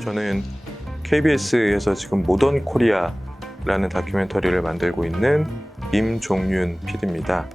저는 KBS에서 지금 모던 코리아라는 다큐멘터리를 만들고 있는 임종윤 PD입니다.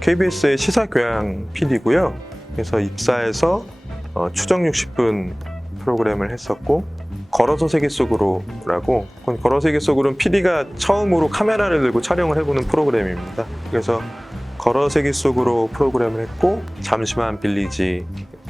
KBS의 시사교양 PD고요. 그래서 입사해서 어, 추정 60분 프로그램을 했었고 걸어서 세계 속으로라고 걸어서 세계 속으로는 PD가 처음으로 카메라를 들고 촬영을 해보는 프로그램입니다. 그래서 걸어 세계 속으로 프로그램을 했고 잠시만 빌리지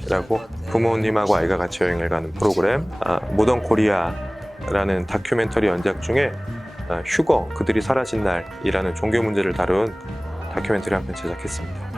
라고 부모님하고 아이가 같이 여행을 가는 프로그램 아, 모던 코리아라는 다큐멘터리 연작 중에 아, 휴거 그들이 사라진 날이라는 종교 문제를 다룬 다큐멘터리 한 편 제작했습니다.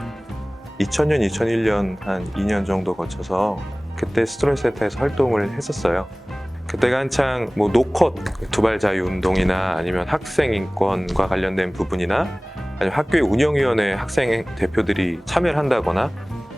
2000년, 2001년 한 2년 정도 거쳐서 그때 스토리센터에서 활동을 했었어요. 그때가 한창 뭐 노컷 두발 자유 운동이나 아니면 학생 인권과 관련된 부분이나 아니면 학교의 운영위원회 학생 대표들이 참여를 한다거나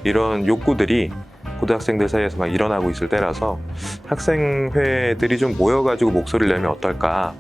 이런 욕구들이 고등학생들 사이에서 막 일어나고 있을 때라서 학생회들이 좀 모여가지고 목소리를 내면 어떨까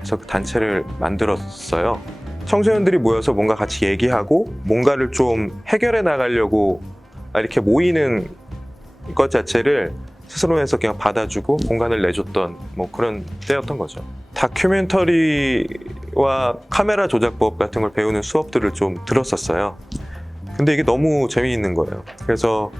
해서 그 단체를 만들었어요. 청소년들이 모여서 뭔가 같이 얘기하고 뭔가를 좀 해결해 나가려고 이렇게 모이는 것 자체를 스스로에서 그냥 받아주고 공간을 내줬던 뭐 그런 때였던 거죠. 다큐멘터리와 카메라 조작법 같은 걸 배우는 수업들을 좀 들었었어요. 근데 이게 너무 재미있는 거예요. 그래서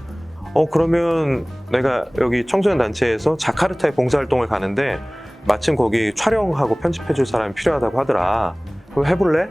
어 그러면 내가 여기 청소년 단체에서 자카르타에 봉사활동을 가는데 마침 거기 촬영하고 편집해줄 사람이 필요하다고 하더라. 그럼 해볼래?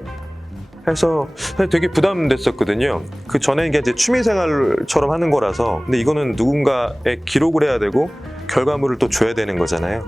해서 되게 부담됐었거든요. 그 전에 이게 이제 취미생활처럼 하는 거라서 근데 이거는 누군가의 기록을 해야 되고 결과물을 또 줘야 되는 거잖아요.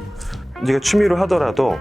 네가 취미로 하더라도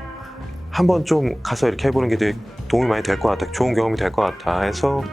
한번 좀 가서 이렇게 해보는 게 되게 도움이 많이 될 것 같다. 좋은 경험이 될 것 같아. 해서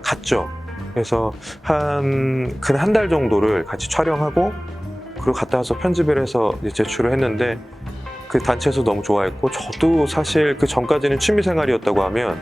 갔죠. 그래서 한 근 한 달 정도를 같이 촬영하고 그리고 갔다 와서 편집을 해서 제출을 했는데 그 단체에서 너무 좋아했고 저도 사실 그 전까지는 취미 생활이었다고 하면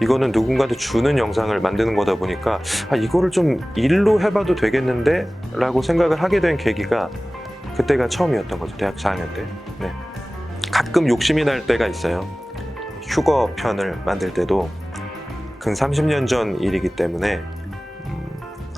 이거는 누군가한테 주는 영상을 만드는 거다 보니까 아 이거를 좀 일로 해봐도 되겠는데? 라고 생각을 하게 된 계기가 그때가 처음이었던 거죠 대학 4학년 때. 네. 가끔 욕심이 날 때가 있어요. 휴거 편을 만들 때도. 근 30년 전 일이기 때문에 음,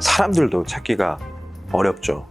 사람들도 찾기가 어렵죠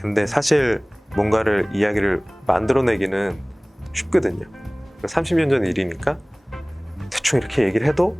근데 사실 뭔가를 이야기를 만들어내기는 쉽거든요 30년 전 일이니까 대충 이렇게 얘기를 해도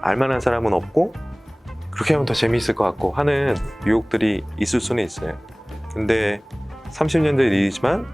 알만한 사람은 없고 그렇게 하면 더 재미있을 것 같고 하는 유혹들이 있을 수는 있어요. 근데 30년 전 일이지만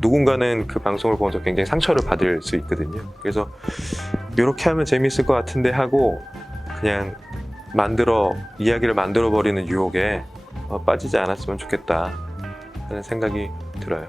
누군가는 그 방송을 보면서 굉장히 상처를 받을 수 있거든요. 그래서 이렇게 하면 재미있을 것 같은데 하고 그냥 만들어 이야기를 만들어 버리는 유혹에 어, 빠지지 않았으면 좋겠다 하는 생각이 들어요.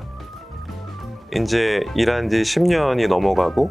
이제 일한 지 10년이 넘어가고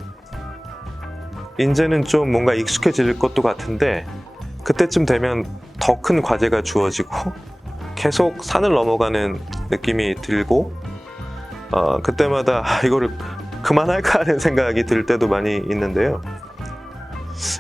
이제는 좀 뭔가 익숙해질 것도 같은데 그때쯤 되면 더 큰 과제가 주어지고 계속 산을 넘어가는 느낌이 들고 어, 그때마다 아, 이거를 그만할까 하는 생각이 들 때도 많이 있는데요.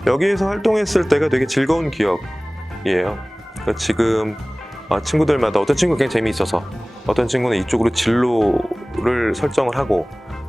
여기에서 활동했을 때가 되게 즐거운 기억이에요. 그러니까 지금 어, 친구들마다 어떤 친구가 굉장히 재미있어서 어떤 친구는 이쪽으로 진로를 설정을 하고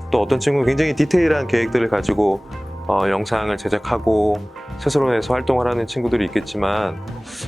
또 어떤 친구는 굉장히 디테일한 계획들을 가지고 어, 영상을 제작하고 스스로 내서 활동을 하는 친구들이 있겠지만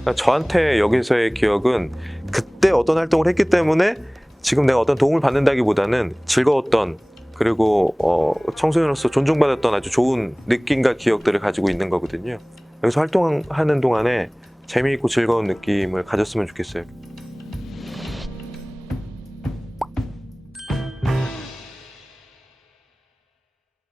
그러니까 저한테 여기서의 기억은 그때 어떤 활동을 했기 때문에 지금 내가 어떤 도움을 받는다기보다는 즐거웠던 그리고 어, 청소년으로서 존중받았던 아주 좋은 느낌과 기억들을 가지고 있는 거거든요. 여기서 활동하는 동안에 재미있고 즐거운 느낌을 가졌으면 좋겠어요.